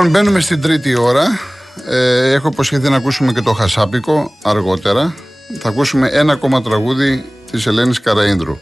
Λοιπόν, μπαίνουμε στην τρίτη ώρα. Ε, έχω υποσχεθεί να ακούσουμε και το Χασάπικο αργότερα. Θα ακούσουμε ένα ακόμα τραγούδι της Ελένης Καραίνδρου.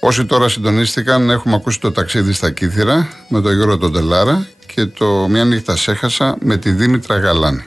Όσοι τώρα συντονίστηκαν, έχουμε ακούσει το ταξίδι στα Κύθυρα με τον Γιώργο τον Τελάρα και το Μια νύχτα σέχασα με τη Δήμητρα Γαλάνη.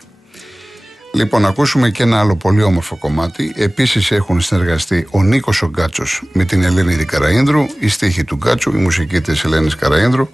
Λοιπόν, ακούσουμε και ένα άλλο πολύ όμορφο κομμάτι. Επίσης έχουν συνεργαστεί ο Νίκος ο Γκάτσος με την Ελένη Καραίνδρου, η στίχη του Γκάτσου, η μουσική της Ελένης Καραίνδρου,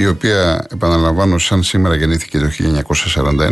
η οποία, επαναλαμβάνω, σαν σήμερα γεννήθηκε το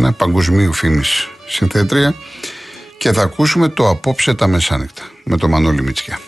1941, παγκοσμίου φήμης συνθέτρια. Και θα ακούσουμε το Απόψε τα Μεσάνυχτα με το Μανώλη Μητσιά.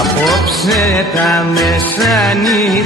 Απόψε τα μεσάνυχτα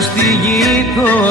θα έρθω στη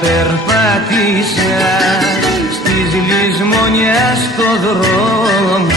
Περπάτησα, περπάτησα Στις λησμονιάς στο δρόμο.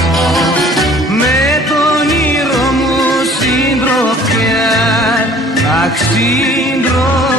Με τον ήρω μου συντροφιά Αχ συντροφιά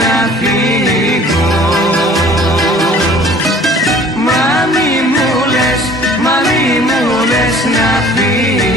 να φύγω Μα μη μου λες, μα μη μου λες να φύγω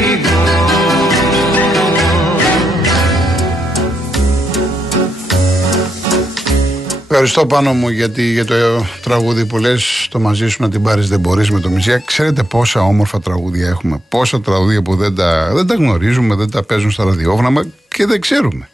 Ευχαριστώ πάνω μου γιατί, για το τραγούδι που λες το μαζί σου να την πάρεις δεν μπορείς με το Μητσιά. Ξέρετε πόσα όμορφα τραγούδια έχουμε. Πόσα τραγούδια που δεν τα, δεν τα γνωρίζουμε, δεν τα παίζουν στα ραδιόφωνα και δεν ξέρουμε.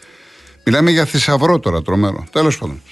Μιλάμε για θησαυρό τώρα τρομερό. Τέλος πάντων.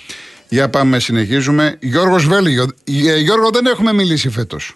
Για πάμε, συνεχίζουμε. Γιώργος Βέλγιο. Ε, Γιώργο, δεν έχουμε μιλήσει φέτος.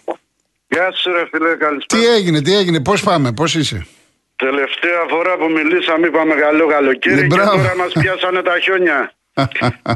Γεια σου ρε φίλε, καλησπέρα. Τι έγινε, τι έγινε, πώς πάμε, πώς είσαι; Τελευταία φορά που μιλήσαμε είπαμε καλό καλοκαίρι Ναι, και μπράβο. τώρα μας πιάσανε τα χιόνια.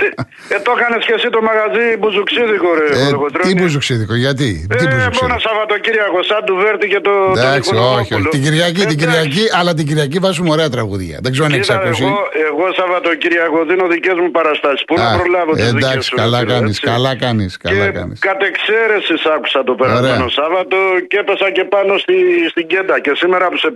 Τι- ε, το έκανες και εσύ το μαγαζί μπουζουξίδικο ρε Ε, Κολοκοτρώνη. τι μπουζουξίδικο, γιατί, τι Ε, μπουζουξίδικο; μόνο Σαββατοκύριακο, σαν του Βέρτη και το. το Εντάξει, Νικολακόπουλο. όχι, όχι. Την Κυριακή, την Εντάξει. Κυριακή, αλλά την Κυριακή βάζουμε ωραία τραγούδια. Δεν ξέρω αν έχει Κοίτα, ακούσει. εγώ, εγώ Σαββατοκύριακο δίνω δικές μου παραστάσεις. Πού να Α, προλάβω τις δικές εντάξει, σου. καλά ρε φίλε, κάνεις, έτσι. καλά κάνεις. Καλά και κάνεις. κατ' εξαίρεσης σ' άκουσα το περασμένο Ωραία. Σάββατο και έπεσα και πάνω στη, στην κέντα. Και σήμερα που σε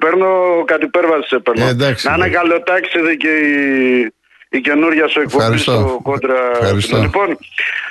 παίρνω, κατ' υπέρβαση σε παίρνω. Ε, εντάξει, να είναι εντάξει. καλοτάξιδη και η, η καινούρια σου εκπομπή Ευχαριστώ. στο κόντρα. Ευχαριστώ. Λοιπόν,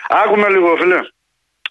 άκουμε λίγο φίλε.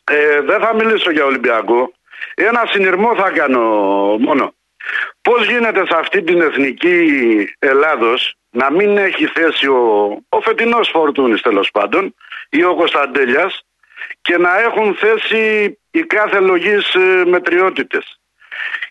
Ε, δεν θα μιλήσω για Ολυμπιακό. Ένα συνειρμό θα κάνω μόνο. Πώς γίνεται σε αυτή την εθνική Ελλάδος να μην έχει θέση ο, ο φετινός Φορτούνης τέλος πάντων ή ο Κωνσταντέλιας και να έχουν θέση οι κάθε λογής ε, μετριότητες.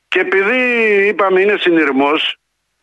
Και επειδή είπαμε είναι συνειρμός,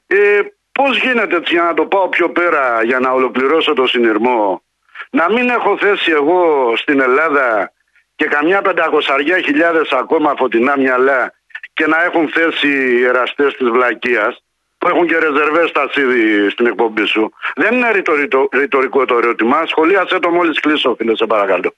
ε, πώς γίνεται έτσι για να το πάω πιο πέρα για να ολοκληρώσω το συνειρμό; Να μην έχω θέση εγώ στην Ελλάδα και καμιά πεντακοσαριά χιλιάδες ακόμα φωτεινά μυαλά και να έχουν θέση οι εραστές της Βλακίας που έχουν και ρεζερβές ταξίδι στην εκπομπή σου. Δεν είναι ρητορικό, ρητορικό το ερώτημα. Σχολίασέ το μόλις κλείσω φίλε σε παρακαλώ.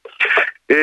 Ε,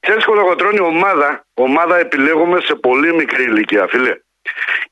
Ξέρεις κολοκοτρώνει ομάδα, ομάδα επιλέγουμε σε πολύ μικρή ηλικία φίλε.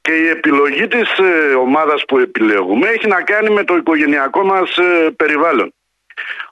Και η επιλογή της ε, ομάδας που επιλέγουμε έχει να κάνει με το οικογενειακό μας ε, περιβάλλον.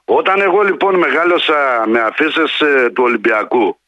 Όταν εγώ λοιπόν μεγάλωσα με αφήσεις ε, του Ολυμπιακού,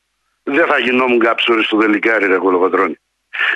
δεν θα γινόμουν καψούρης του Δελικάρη ρε κολοκοτρώνη.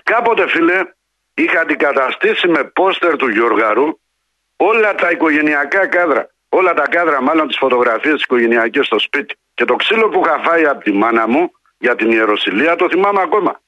Κάποτε φίλε είχα αντικαταστήσει με πόστερ του Γιώργαρου όλα τα οικογενειακά κάδρα. Όλα τα κάδρα, μάλλον τις φωτογραφίες οικογενειακές στο σπίτι. Και το ξύλο που είχα φάει από τη μάνα μου για την Ιεροσιλία το θυμάμαι ακόμα.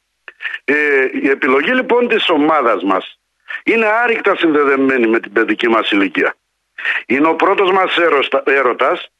Ε, η επιλογή λοιπόν της ομάδας μας είναι άρρηκτα συνδεδεμένη με την παιδική μας ηλικία. Είναι ο πρώτος μας έρωτας,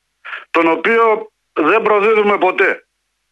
τον οποίο δεν προδίδουμε ποτέ.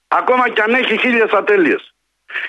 Ακόμα κι αν έχει χίλιες ατέλειες.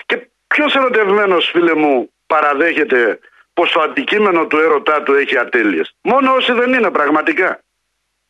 Και ποιος ερωτευμένος φίλε μου παραδέχεται πως το αντικείμενο του έρωτά του έχει ατέλειες; Μόνο όσοι δεν είναι πραγματικά.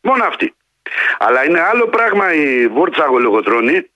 Μόνο αυτοί. Αλλά είναι άλλο πράγμα η βούρτσα γολιγοτρώνη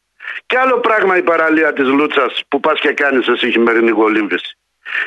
και άλλο πράγμα η παραλία της Λούτσας που πας και κάνεις εσύ χειμερινή γολύμβηση.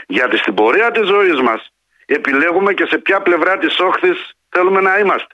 Γιατί στην πορεία της ζωής μας επιλέγουμε και σε ποια πλευρά της όχθης θέλουμε να είμαστε.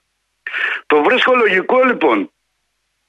Το βρίσκω λογικό λοιπόν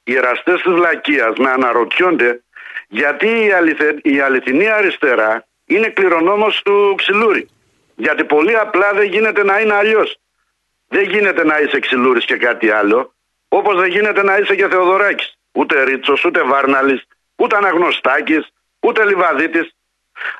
οι εραστές της Λακίας να αναρωτιόνται γιατί η, η αληθινή αριστερά είναι κληρονόμος του Ξυλούρη. Γιατί πολύ απλά δεν γίνεται να είναι αλλιώς. Δεν γίνεται να είσαι Ξυλούρης και κάτι άλλο, όπως δεν γίνεται να είσαι και Θεοδωράκης. Ούτε Ρίτσος, ούτε Βάρναλης, ούτε Αναγνωστάκης, ούτε Λιβαδίτης.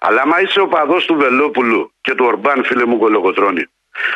Αλλά άμα είσαι ο παδός του Βελόπουλου και του Ορμπάν φίλε μου κολογοτρώνη,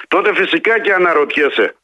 τότε φυσικά και αναρωτιέσαι,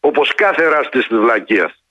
όπως κάθε εραστής της Βλακίας.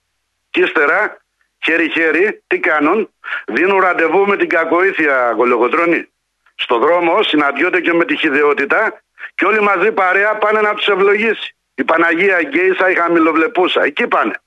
Και ύστερα, χέρι-χέρι, τι κάνουν, δίνουν ραντεβού με την κακοήθεια κολογοτρώνη. Στο δρόμο συναντιόνται και με τη χιδεότητα και όλοι μαζί παρέα πάνε να τους ευλογήσει. Η Παναγία Γκέισα, η Χαμηλοβλεπούσα. Εκεί πάνε.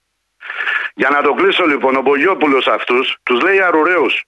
Για να το κλείσω λοιπόν, ο Μπογιόπουλος αυτούς τους λέει αρουραίους.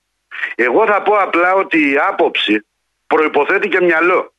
Εγώ θα πω απλά ότι η άποψη προϋποθέτει και μυαλό.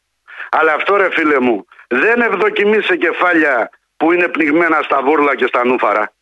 Αλλά αυτό ρε φίλε μου δεν ευδοκιμεί σε κεφάλια που είναι πνιγμένα στα βούρλα και στα νούφαρα.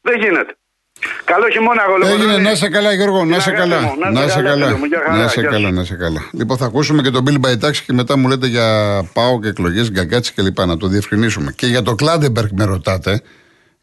Δεν γίνεται. Καλό χειμώνα, αγώνα. Έγινε, να σε καλά, Γιώργο, να σε καλά. Να σε καλά. Να σε καλά, να σε καλά. Λοιπόν, θα ακούσουμε και τον Μπιλ Μπαϊτάξη και μετά μου λέτε για πάω και εκλογές, γκαγκάτσι κλπ. Να το διευκρινίσουμε. Και για το Κλάτενμπεργκ με ρωτάτε.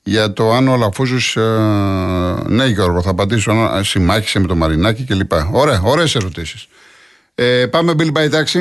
Για το αν ο Αλαφούζος. Ε, ναι, Γιώργο, θα απαντήσω. Αν συμμάχησε με το Μαρινάκι κλπ. Ωραία, ωραίες ερωτήσεις. Ε, πάμε, Bill Μπαϊτάξη.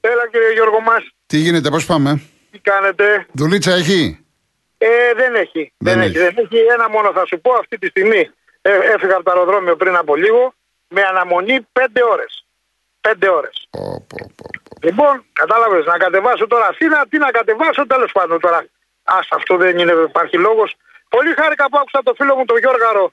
Έλα, κύριε Γιώργο μας. Τι γίνεται, πώς πάμε; Τι κάνετε; Δουλίτσα έχει; Ε, δεν έχει. Δεν, έχει. Δεν έχει. Ένα μόνο θα σου πω αυτή τη στιγμή. Ε, έφυγα από το αεροδρόμιο πριν από λίγο με αναμονή 5 ώρες. 5 ώρες. Λοιπόν, κατάλαβες να κατεβάσω τώρα Αθήνα, τι να κατεβάσω τέλος πάντων τώρα. Α, αυτό δεν είναι, υπάρχει λόγος. Πολύ χάρηκα που άκουσα το φίλο μου τον Γιώργαρο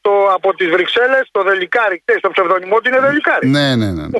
το, από τις Βρυξέλλες, το Δελικάρι. Ξέρεις το ψευδόνιμό του είναι Δελικάρι. Ναι, ναι, ναι. ναι.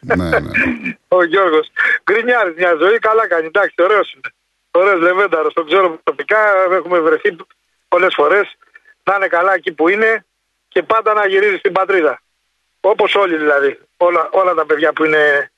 ναι, ναι. Ο Γιώργος. Γκρινιάρης μια ζωή, καλά κάνει. Εντάξει, ωραίος είναι. Ωραίος Λεβένταρος, τον ξέρω προσωπικά. Έχουμε βρεθεί πολλές φορές. Να είναι καλά εκεί που είναι και πάντα να γυρίζει στην πατρίδα. Όπως όλοι δηλαδή. Όλα, όλα τα παιδιά που είναι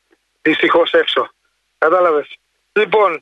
δυστυχώς έξω. Κατάλαβες. Λοιπόν, ε,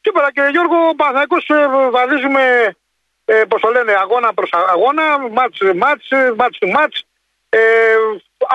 τίποτα κύριε Γιώργο, Παναθαϊκός ε, βαδίζουμε, ε, πώς το λένε, αγώνα προς αγώνα, μάτς, μάτς, μάτς του μάτς. Ε,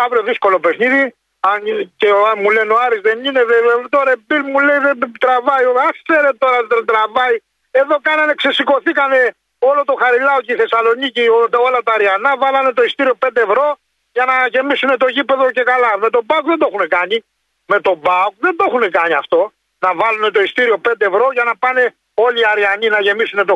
αύριο δύσκολο παιχνίδι. Αν, και αν μου λένε ο Άρης δεν είναι, δε, τώρα Μπιλ μου λέει δεν τραβάει. Άσε τώρα δεν τραβάει. Εδώ κάνανε, ξεσηκωθήκανε όλο το Χαριλάο και η Θεσσαλονίκη, όλα τα Αριανά, βάλανε το ειστήριο 5 ευρώ για να γεμίσουν το γήπεδο και καλά. Με τον Μπάουκ δεν το έχουν κάνει. Με τον Μπάουκ δεν το έχουν κάνει αυτό. Να βάλουν το ειστήριο 5 ευρώ για να πάνε όλοι οι Αριανοί να γεμίσουν το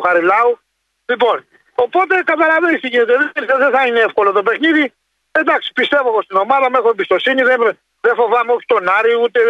Χαριλάου. Λοιπόν, οπότε καταλαβαίνεις τι γίνεται. Δεν θα είναι εύκολο το παιχνίδι. Εντάξει, πιστεύω εγώ στην ομάδα μου, έχω εμπιστοσύνη. Δεν, δεν φοβάμαι όχι τον Άρη, ούτε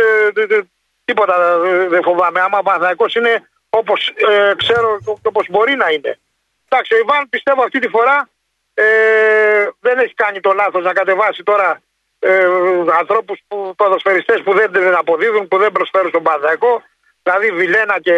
τίποτα δεν φοβάμαι. Άμα ο είναι όπως ε, ξέρω, όπως μπορεί να είναι. Εντάξει, ο Ιβάν πιστεύω αυτή τη φορά ε, δεν έχει κάνει το λάθος να κατεβάσει τώρα ε, ανθρώπους που ποδοσφαιριστές που δεν αποδίδουν, που δεν προσφέρουν στον Παναθηναϊκό. Δηλαδή Βιλένα και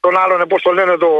τον άλλον, πώς το λένε, το,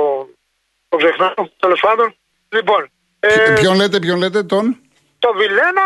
το ξεχνάω, τέλος πάντων. Λοιπόν. Ε, ποιον λέτε, ποιον λέτε, τον; το Βιλένα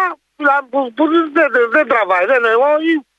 που, που δεν, δεν, τραβάει. Δεν, ο,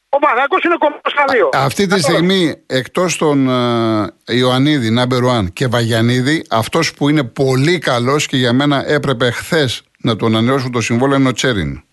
ο Παναθηναϊκός είναι κομμάτι στα δύο. Αυτή τη στιγμή εκτός των uh, Ιωαννίδη, number one και Βαγιανίδη, αυτός που είναι πολύ καλός και για μένα έπρεπε χθες να του ανανεώσουν το συμβόλαιο είναι ο Τσέριν.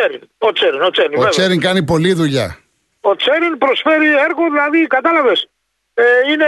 Ο Τσέριν. Ο Τσέριν, ο Τσέριν, ο Τσέριν κάνει πολλή δουλειά. Ο Τσέριν προσφέρει έργο, δηλαδή κατάλαβες. Ε, είναι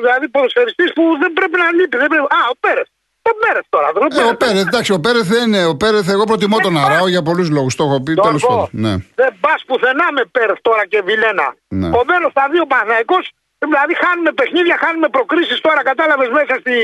δηλαδή ποδοσφαιριστή που δεν πρέπει να λείπει. Δεν πρέπει... Α, ο Πέρε. Ο τον Πέρεθ τώρα. Τον Ε, ο Πέρεθ, εντάξει, ο Πέρεθ δεν είναι. Ο Πέρεθ, εγώ προτιμώ τον Αράο για πολλούς λόγους. Το έχω πει, τέλος πάντων. Ναι. Δεν πας πουθενά με Πέρεθ τώρα και Βιλένα. Ναι. Επομένω θα δει ο Παναθηναϊκός, δηλαδή χάνουμε παιχνίδια, χάνουμε προκρίσεις τώρα. Κατάλαβες μέσα στη.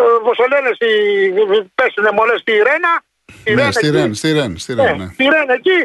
Ε, Πώ το λένε, στη. Πέσουνε μολέ στη Ρένα. Στη Ναι, Ρένα στη εκεί. Ρεν, στη Ρεν, στη Ναι, Ρεν, ναι. στη Ρεν εκεί.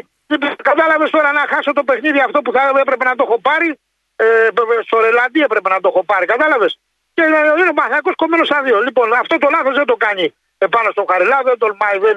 Κατάλαβες τώρα να χάσω το παιχνίδι αυτό που θα έπρεπε να το έχω πάρει. Ε, στο Ρελαντί έπρεπε να το έχω πάρει. Κατάλαβες. Και ε, είναι ο Μαθιακός κομμένος στα δύο. Λοιπόν, αυτό το λάθος δεν το κάνει επάνω στον Χαριλά, δεν τολμάει. Δεν...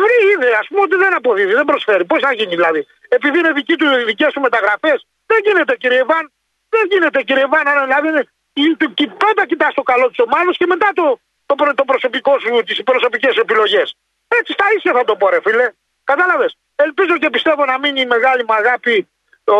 Βρει, είδε, ας πούμε ότι δεν αποδίδει, δεν προσφέρει. Πώς θα γίνει δηλαδή. Επειδή είναι δική του, δικές του μεταγραφές, δεν γίνεται κύριε Ιβάν. Δεν γίνεται κύριε Ιβάν. άρα, Δηλαδή, είναι- είναι- και πρώτα κοιτάς το καλό της ομάδας και μετά το, το, προ- το προσωπικό σου, τις προσωπικές επιλογές. Έτσι στα ίσια θα το πω, ρε φίλε. Κατάλαβες. Ελπίζω και πιστεύω να μείνει η μεγάλη μου αγάπη ο,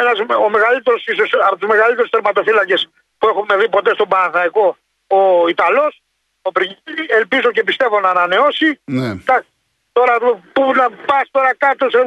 ένας, ο μεγαλύτερος, ίσως, από τους μεγαλύτερους τερματοφύλακες που έχουμε δει ποτέ στον Παναθαϊκό, ο Ιταλός, ο Πριγκίλη. Ελπίζω και πιστεύω να ανανεώσει. Ναι. Εντάξει, Τώρα που να πας τώρα κάτω σε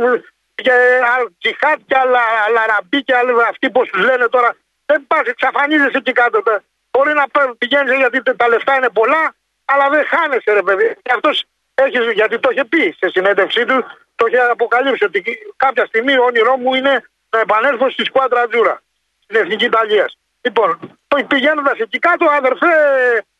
και Αλτζιχάτ και άλλα Λαραμπή και άλλοι αυτοί που του λένε τώρα. Δεν πας, εξαφανίζεσαι εκεί κάτω. τε. Μπορεί να πηγαίνεις γιατί τα λεφτά είναι πολλά, αλλά δεν χάνεσαι, ρε παιδί. Και αυτό έχει, γιατί το είχε πει σε συνέντευξή του, το είχε αποκαλύψει ότι κάποια στιγμή ο όνειρό μου είναι να επανέλθω στη σκουάντρα Τζούρα, στην εθνική Ιταλίας. Λοιπόν, πηγαίνοντας εκεί κάτω, αδερφέ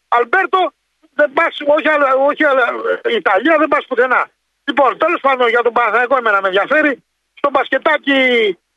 Αλμπέρτο, δεν πας, όχι, άλλα- όχι άλλα- η Ιταλία, δεν πας πουθενά. Λοιπόν, τέλος πάντων για τον Παναθηναϊκό εμένα με ενδιαφέρει. Στο μπασκετάκι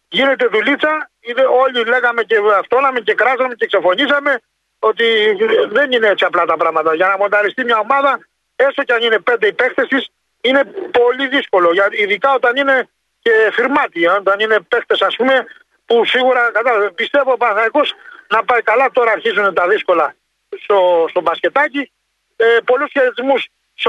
γίνεται δουλίτσα. Είδε, όλοι λέγαμε και αυτόναμε και κράζαμε και ξεφωνήσαμε ότι δεν είναι έτσι απλά τα πράγματα. Για να μονταριστεί μια ομάδα, έστω και αν είναι πέντε οι παίχτες της, είναι πολύ δύσκολο. Για, ειδικά όταν είναι και φυρμάτοι, όταν είναι παίχτες ας πούμε που σίγουρα κατάλαβε. Πιστεύω ο Παναθηναϊκός να πάει καλά. Τώρα αρχίζουν τα δύσκολα στο, στο μπασκετάκι. Ε, πολλούς χαιρετισμούς σε,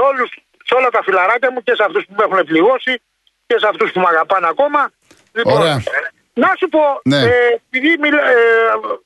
όλους, σε όλα τα φιλαράκια μου και σε αυτούς που με έχουν πληγώσει και σε αυτούς που με αγαπάνε ακόμα. Λοιπόν, Ωραία. να σου πω, Ναι. ε, επειδή μιλά, ε,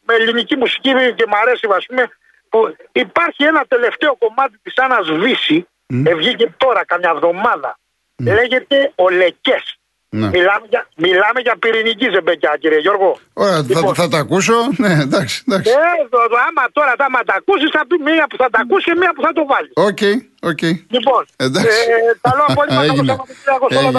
με ελληνική μουσική και μου αρέσει, ας πούμε, που υπάρχει ένα τελευταίο κομμάτι της Άννας Βύση, ε, βγήκε τώρα, καμιά εβδομάδα. Λέγεται «Ο Λεκές». Ναι. Μιλάμε, για, μιλάμε για πυρηνική ζεμπεκιά, κύριε Γιώργο. Ωραία, θα, Λοιπόν. θα τα ακούσω. Ναι, εντάξει, εντάξει. Ε, το, το, άμα τώρα τα, άμα τα ακούσεις, θα πει μία που θα τα ακούσει και μία που θα το βάλεις. ΟΚ, ΟΚ. Λοιπόν, Εντάξει. ε, καλό απόγευμα, καλό Έγινε. Σαββατοκύριακο σε όλα τα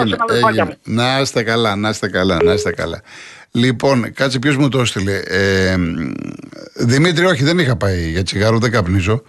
Έγινε, συναδελφάκια έγινε. μου. Να είστε καλά, να είστε καλά, να είστε καλά. Λοιπόν, κάτσε ποιος μου το έστειλε; Ε, μ, Δημήτρη, όχι, δεν είχα πάει για τσιγάρο, δεν καπνίζω.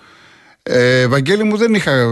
Ε, Βαγγέλη μου δεν είχα ε,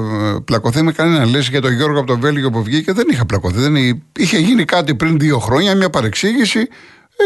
πλακωθεί με κανένα λες για τον Γιώργο από το Βέλγιο που βγήκε δεν είχα πλακωθεί δεν, εί- είχε γίνει κάτι πριν δύο χρόνια μια παρεξήγηση ε,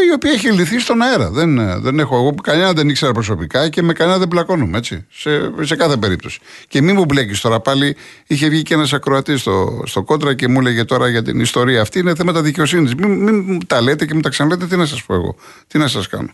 η οποία έχει λυθεί στον αέρα δεν, ε, δεν έχω εγώ κανένα δεν ήξερα προσωπικά και με κανένα δεν πλακώνουμε έτσι σε, σε κάθε περίπτωση και μη μου μπλέκεις τώρα πάλι είχε βγει και ένας ακροατής στο, στο κόντρα και μου έλεγε τώρα για την ιστορία αυτή είναι θέματα δικαιοσύνης μην, μην μου τα λέτε και μου τα ξαναλέτε τι να σας πω εγώ τι να σας κάνω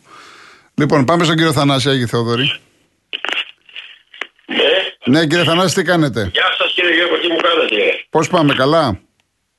Λοιπόν, πάμε στον κύριο Θανάση, Άγιο Θεοδωρή. Ναι, Ναι, κύριε Θανάση, τι κάνετε; γεια σας κύριε Γιώργο, τι μου κάνετε; Πώς πάμε, καλά;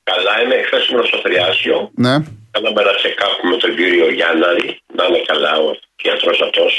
Καλά, είμαι χθες ήμουν στο Θριάσιο. Ναι. Κάναμε ένα check-up με τον κύριο Γιάνναρη. Να είναι καλά ο γιατρός αυτός.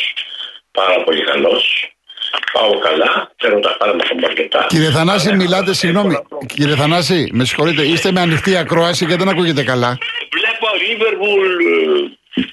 Πάρα πολύ καλός. Πάω καλά. Θέλω τα πάρα μου αρκετά. Κύριε Θανάση, Αλλά- μιλάτε, συγγνώμη. Κύριε Θανάση, με συγχωρείτε, είστε με ανοιχτή ακρόαση και δεν ακούγεται καλά. Βλέπω Λίβερπουλ.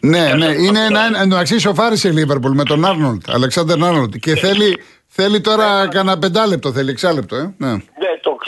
Ναι, ναι, είναι ένα. Εντάξει, σοφάρισε η Λίβερπουλ με τον Άρνολτ, Αλεξάνδρ Άρνολτ. Και θέλει, θέλει τώρα κανένα πεντάλεπτο, θέλει εξάλεπτο, ε. Ναι.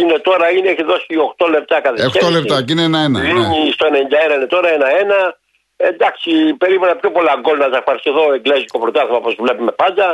Ναι, το είναι τώρα είναι, έχει δώσει 8 λεπτά καθυστέρηση. 8 λεπτά και είναι ένα-ένα. Ναι. Δίνει στο 91 είναι τώρα 1-1. Εντάξει, περίμενα πιο πολλά γκολ να ζαχαρθεί εδώ εγγλέζικο πρωτάθλημα όπως βλέπουμε πάντα.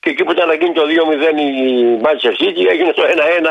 Και εκεί που ήταν να γίνει το 2-0 η Manchester City έγινε το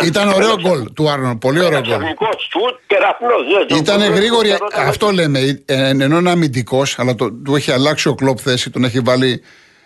1-1. Ήταν ωραίο γκολ του Άρνολτ, πολύ ωραίο γκολ. Ξαφνικό σουτ και ραφνός, ναι, το- Ήταν το- γρήγορη, το- το- αυτό λέμε. ε, Ενώ είναι αμυντικός, αλλά το, του έχει αλλάξει ο κλοπ θέση, τον έχει βάλει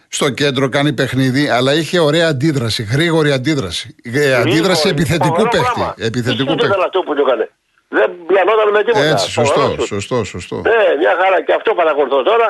στο κέντρο, κάνει παιχνίδι, αλλά είχε ωραία αντίδραση, γρήγορη αντίδραση. Ε, αντίδραση Γρήγορη, επιθετικού φοβερό παίχτη. πράγμα. Επιθετικού Τι σουτ παίχτη. ήταν αυτό που το έκανε. Δεν πιανόταν με τίποτα. Έτσι, Φοβερό σωστό, σουτ. σωστό, σωστό. Ναι, μια χαρά και αυτό παρακολουθώ τώρα.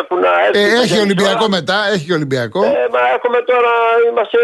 Έχουν έρθει Ε, έχει και Ολυμπιακό τώρα. μετά, έχει και Ολυμπιακό. Ε, μα έχουμε τώρα, είμαστε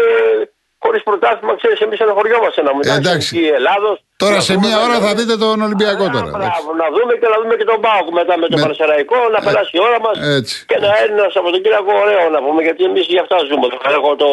χωρίς πρωτάθλημα, ξέρεις, εμείς στενοχωριόμαστε να μου Ε, εντάξει. η Ελλάδος. Τώρα σε μία ώρα θα δείτε τον Ολυμπιακό τώρα. εντάξει. Μπράβο, να δούμε και να δούμε και τον Πάοκ μετά με τον Με- Πανεσαιραϊκό, να περάσει η ώρα μας έτσι. και να είναι ένα Σαββατοκύριακο ωραίο να πούμε, γιατί εμείς για αυτά ζούμε. Θα έχω το,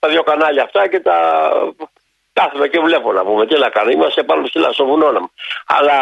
τα δύο κανάλια αυτά και τα κάθομαι και βλέπω να πούμε. Τι να κάνω, είμαστε πάνω ψηλά στο βουνό να Αλλά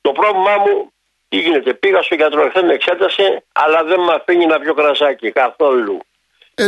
το πρόβλημά μου τι γίνεται, πήγα στο γιατρό, εχθέ με εξέτασε, αλλά δεν με αφήνει να πιω κρασάκι καθόλου.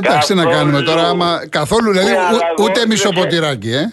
Εντάξει, τι να Καθόλου. κάνουμε τώρα, άμα καθόλου, δηλαδή Ναι, ου- αλλά εγώ ούτε δεν μισό σε- ποτηράκι, ε.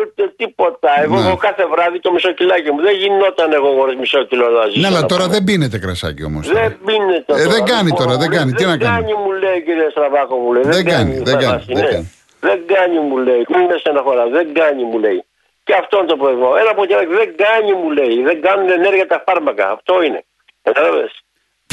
Ούτε τίποτα. Εγώ, Ναι. εγώ κάθε βράδυ το μισό κιλάκι μου. Δεν γινόταν εγώ χωρίς μισό κιλό να ζήσω. Ναι, αλλά να τώρα πούμε. δεν πίνετε κρασάκι όμως. Δεν πίνεται. Ε, δεν κάνει Λοιπόν, τώρα, δεν μου λέει, κάνει. Τι να κάνει. Δεν κάνει, μου λέει κύριε Στραβάκο, μου λέει. Δεν κάνει, δεν κάνει, Θανάση, δεν ναι. κάνει. Δεν κάνει, μου λέει. Μην με στεναχωράς. Δεν κάνει, μου λέει. Και αυτό είναι το πρόβλημα. Ένα από την άλλη, δεν κάνει, μου λέει. Δεν κάνουν ενέργεια τα φάρμακα. Αυτό είναι. Κατάλαβες;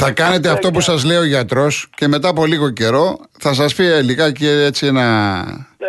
Θα κάνετε αυτό που σας λέει ο γιατρός και μετά από λίγο καιρό θα σας πει ε, λιγάκι έτσι ένα. Ναι.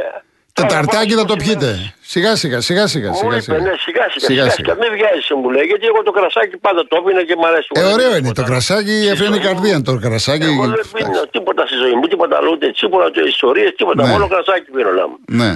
Τεταρτάκι θα το Τώρα, πιείτε. Σιγά σιγά, σιγά σιγά. Μου σιγά, είπε, σιγά. ναι, σιγά σιγά. Σιγά, σιγά, σιγά. σιγά. Μην βιάζεσαι, μου λέει. Γιατί εγώ το κρασάκι πάντα το πίνα και μ' αρέσει. Ε, πολύ. ωραίο είναι. Το Τίποτα. κρασάκι Στη αφήνει ζωή μου, καρδία. Το κρασάκι. Εγώ δεν πίνω εντάξει. τίποτα στη ζωή μου, τίποτα άλλο, ούτε τίποτα, ούτε ιστορίες, τίποτα. Ναι. Μόνο κρασάκι πίνω να μου. Ναι.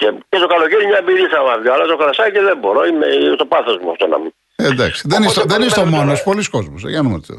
Και, και το καλοκαίρι μια μπυρί θα βάλω, αλλά το κρασάκι δεν μπορώ, είναι το πάθος μου αυτό να μου. Ε, εντάξει. Δεν Οπότε είστε, δεν είστε ο περιμένουμε μόνος. τώρα. Πολλοί κόσμοι. Για να δούμε τι.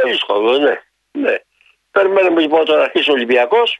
Πολύ σχόλιο, ναι. ναι. Περιμένουμε λοιπόν τώρα να αρχίσει ο Ολυμπιακός.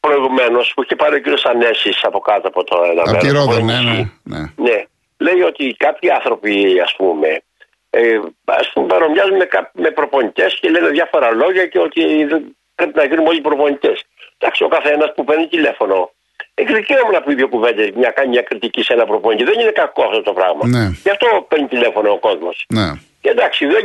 Προηγουμένως που είχε πάρει ο κ. Ανέσης από κάτω από το ένα Από τη μέρος, Ρόδο, από ναι, το ναι. νησί. ναι. Ναι. Λέει ότι κάποιοι άνθρωποι, ας πούμε, ε, ας πούμε παρομοιάζουν με, κά- με προπονητές και λένε διάφορα λόγια και ότι δεν πρέπει να γίνουμε όλοι προπονητές. Εντάξει, ο καθένας που παίρνει τηλέφωνο. Έχει δικαίωμα να πει δύο κουβέντες, μια κάνει μια κριτική σε ένα προπονητή. Δεν είναι κακό αυτό το πράγμα. Ναι. Γι' αυτό παίρνει τηλέφωνο ο κόσμος. ναι. Και εντάξει, δεν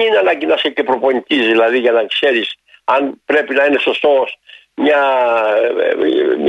είναι ανάγκη να είσαι και προπονητής, δηλαδή για να ξέρεις αν πρέπει να είναι σωστός μια,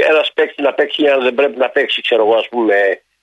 ένας παίκτης να παίξει ή αν δεν πρέπει να παίξει, ξέρω εγώ, ας πούμε,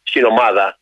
στην ομάδα.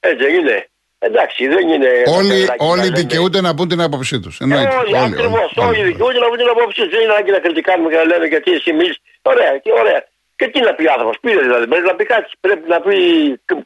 Έτσι δεν είναι. Εντάξει, δεν είναι. Όλοι, ανάγκη να όλοι λέμε- δικαιούνται να πούν την άποψή τους. Εννοείται. Όλοι, ακριβώς. Όλοι δικαιούνται να βγουν την απόψη τους. Δεν είναι ανάγκη να κριτικάνουμε και να λέμε γιατί εσύ μιλήσει. Ωραία, και ωραία. Και τι να πει άνθρωπος, πήρε δηλαδή. Πρέπει να πει κάτι. Πρέπει να πει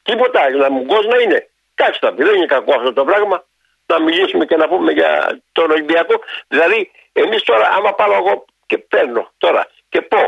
τίποτα. Να μου να είναι. Κάτι θα πει. Δεν είναι κακό αυτό το πράγμα. Να μιλήσουμε και να πούμε για τον Ολυμπιακό. Δηλαδή, εμείς τώρα, άμα πάω εγώ και παίρνω τώρα και πω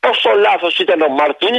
πόσο λάθος ήταν ο Μαρτίν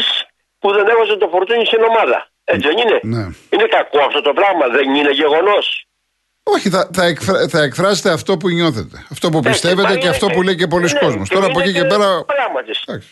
που δεν έβαζε το φορτούνι στην ομάδα. Έτσι δεν είναι; Ναι. Είναι κακό αυτό το πράγμα; Δεν είναι γεγονός; Όχι, θα, θα, εκφρα, θα εκφράσετε αυτό που νιώθετε. Αυτό που Έτσι, πιστεύετε μα και είναι αυτό που λέει και πολλοί ναι, κόσμος. και Τώρα από είναι εκεί και πέρα. Πράγμα της. Εντάξει.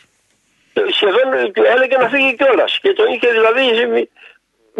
Σχεδόν ε, έλεγε να φύγει κιόλας. Και τον είχε δηλαδή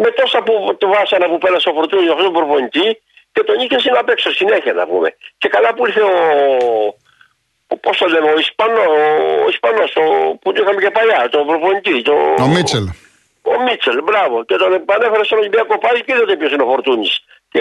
με τόσα που το βάσανα που πέρασε ο Φορτούνης αυτόν τον προπονητή και τον είχε στην απ' έξω συνέχεια να πούμε. Και καλά που ήρθε ο. ο Πώς το λέμε, ο Ισπανό, ο Ισπανός, ο, που το είχαμε και παλιά, τον προπονητή. Το, Ο Μίτσελ. ο Μίτσελ, μπράβο. Και τον επανέφερε στον Ολυμπιακό πάλι και είδατε ποιος είναι ο Φορτούνης. Και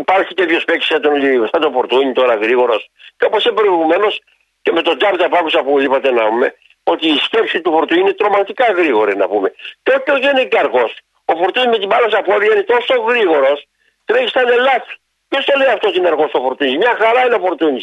υπάρχει τέτοιο παίκτη σαν τον, σαν τον Φορτούνη τώρα γρήγορος. Και όπως είπε προηγουμένως και με τον Τζάρτα που άκουσα που είπατε να πούμε, ότι η σκέψη του Φορτούνη είναι τρομακτικά γρήγορη να πούμε. Και όχι ότι δεν είναι και αργός. Ο Φορτούνης με την μπάλα στα πόδια είναι τόσο γρήγορος, τρέχει στα λάθη. Ποιος το λέει αυτό ότι είναι αργό ο Φορτούνη. Μια χαρά είναι ο Φορτούνη.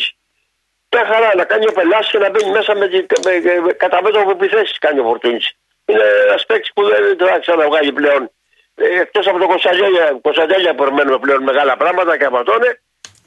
Μια χαρά να κάνει ο πελάτη και να μπαίνει μέσα με, τη- με, με, κατά μέτωπο επιθέσεις κάνει ο Φορτούνη. Είναι ένας παίκτης που δεν δεν θα ξαναβγάλει πλέον. Εκτός από τον Κωνσταντέλια, Κωνσταντέλια περιμένουμε πλέον μεγάλα πράγματα και από αυτόν ε,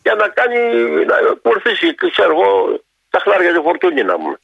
για να κάνει, να κορφίσει, ξέρω εγώ, τα χλάρια του Φορτούνη να μου.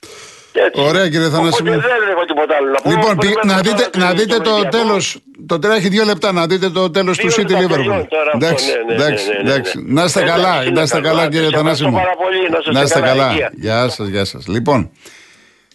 Έτσι. Ωραία, κύριε Θανάσιμο. Οπότε δεν έχω τίποτα άλλο να πω. Λοιπόν, πη- Περιμένουμε να τώρα δείτε, την- να τον δείτε το Ολυμπιακό. τέλος. Το τέλο έχει δύο λεπτά να δείτε το τέλος του Δύο City λεπτά Liverpool. τελειώνει τώρα αυτό, Εντάξει, ναι, ναι, ναι, εντάξει, ναι, ναι, ναι. εντάξει. Να είστε Εντάξει, καλά, είναι να είστε καλό. καλά, Σας κύριε ευχαριστώ Θανάσιμο. πάρα πολύ, να είστε Να είστε καλά, καλά. υγεία. Γεια σας, γεια σας. Λοιπόν,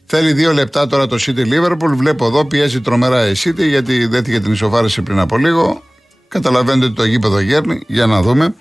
θέλει δύο λεπτά τώρα το City Liverpool. Βλέπω εδώ πιέζει τρομερά η City γιατί δέθηκε την ισοφάρηση πριν από λίγο. Καταλαβαίνετε ότι το γήπεδο γέρνει. Για να δούμε.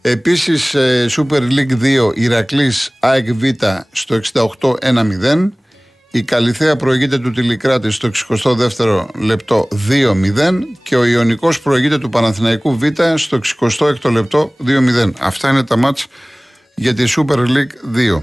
Επίσης, Super League 2 Ηρακλής ΑΕΚ Β στο 68-1-0. Η Καλυθέα προηγείται του Τηλικράτη στο 62ο λεπτό 2-0 και ο Ιωνικός προηγείται του Παναθηναϊκού Β στο 66ο λεπτό 2-0. Αυτά είναι τα μάτς για τη Super League 2.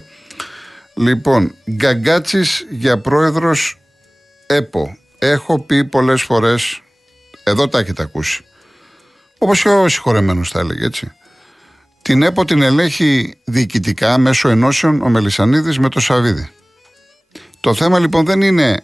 Λοιπόν, Γκαγκάτσης για πρόεδρος ΕΠΟ. Έχω πει πολλές φορές, εδώ τα έχετε ακούσει, όπως και ο συγχωρεμένος θα έλεγε έτσι. Την ΕΠΟ την ελέγχει διοικητικά μέσω ενώσεων ο Μελισανίδης με το Σαβίδη. Το θέμα λοιπόν δεν είναι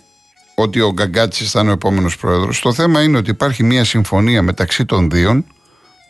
ότι ο Γκαγκάτσης θα είναι ο επόμενος πρόεδρος. Το θέμα είναι ότι υπάρχει μια συμφωνία μεταξύ των δύο,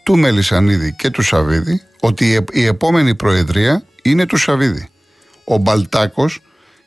του Μελισανίδη και του Σαβίδη, ότι η, επ- η επόμενη προεδρία είναι του Σαβίδη. Ο Μπαλτάκος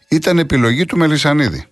ήταν επιλογή του Μελισανίδη.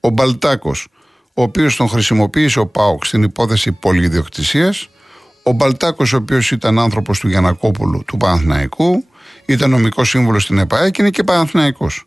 Ο Μπαλτάκος, ο οποίος τον χρησιμοποίησε ο Πάοκ στην υπόθεση πολυδιοκτησίας, ο Μπαλτάκος, ο οποίος ήταν άνθρωπος του Γιανακόπουλου του Παναθηναϊκού, ήταν νομικό σύμβουλο στην ΕΠΑΕ και είναι και Παναθηναϊκός.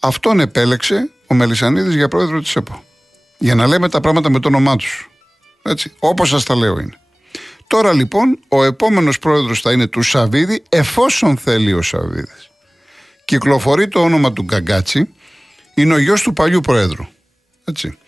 Αυτόν επέλεξε ο Μελισανίδης για πρόεδρο της ΕΠΟ. Για να λέμε τα πράγματα με το όνομά τους. Έτσι, όπως σας τα λέω είναι. Τώρα λοιπόν ο επόμενος πρόεδρος θα είναι του Σαββίδη εφόσον θέλει ο Σαββίδης. Κυκλοφορεί το όνομα του Γκαγκάτσι Είναι ο γιος του παλιού Προέδρου. Έτσι.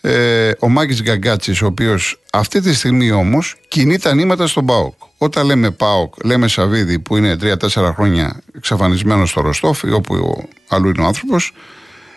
Ε, ο Μάκης Γκαγκάτσης, ο οποίος αυτή τη στιγμή όμως κινεί τα νήματα στον ΠΑΟΚ. Όταν λέμε ΠΑΟΚ, λέμε Σαββίδη που είναι 3-4 χρόνια εξαφανισμένο στο Ροστόφ ή όπου αλλού είναι ο άνθρωπος.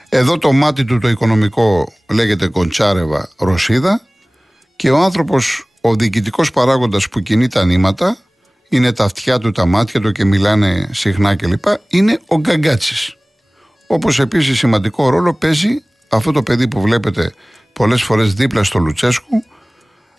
Εδώ το μάτι του το οικονομικό λέγεται Κοντσάρεβα Ρωσίδα και ο άνθρωπος, ο διοικητικός παράγοντας που κινεί τα νήματα είναι τα αυτιά του, τα μάτια του και μιλάνε συχνά κλπ. Είναι ο Γκαγκάτσης. Όπως επίσης σημαντικό ρόλο παίζει αυτό το παιδί που βλέπετε πολλές φορές δίπλα στο Λουτσέσκου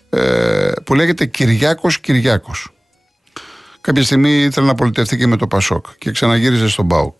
ε, που λέγεται Κυριάκος Κυριάκος. Κάποια στιγμή ήθελε να πολιτευτεί και με το Πασόκ και ξαναγύριζε στον Μπάουκ.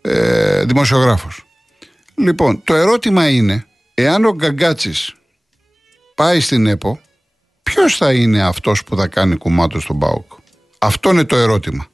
Ε, δημοσιογράφος. Λοιπόν, το ερώτημα είναι, εάν ο Γκαγκάτσης πάει στην ΕΠΟ, ποιος θα είναι αυτός που θα κάνει κουμάτο στον Μπάουκ. Αυτό είναι το ερώτημα.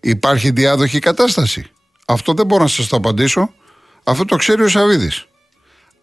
Υπάρχει διάδοχη κατάσταση; Αυτό δεν μπορώ να σας το απαντήσω. Αυτό το ξέρει ο Σαββίδης.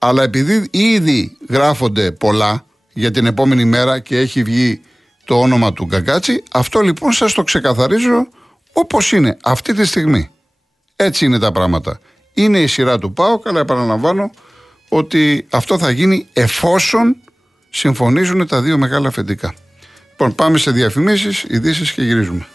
Αλλά επειδή ήδη γράφονται πολλά για την επόμενη μέρα και έχει βγει το όνομα του Γκαγκάτσι, αυτό λοιπόν σας το ξεκαθαρίζω όπως είναι αυτή τη στιγμή. Έτσι είναι τα πράγματα. Είναι η σειρά του ΠΑΟΚ, αλλά επαναλαμβάνω ότι αυτό θα γίνει εφόσον συμφωνήσουν τα δύο μεγάλα αφεντικά. Λοιπόν, πάμε σε διαφημίσεις, ειδήσεις και γυρίζουμε.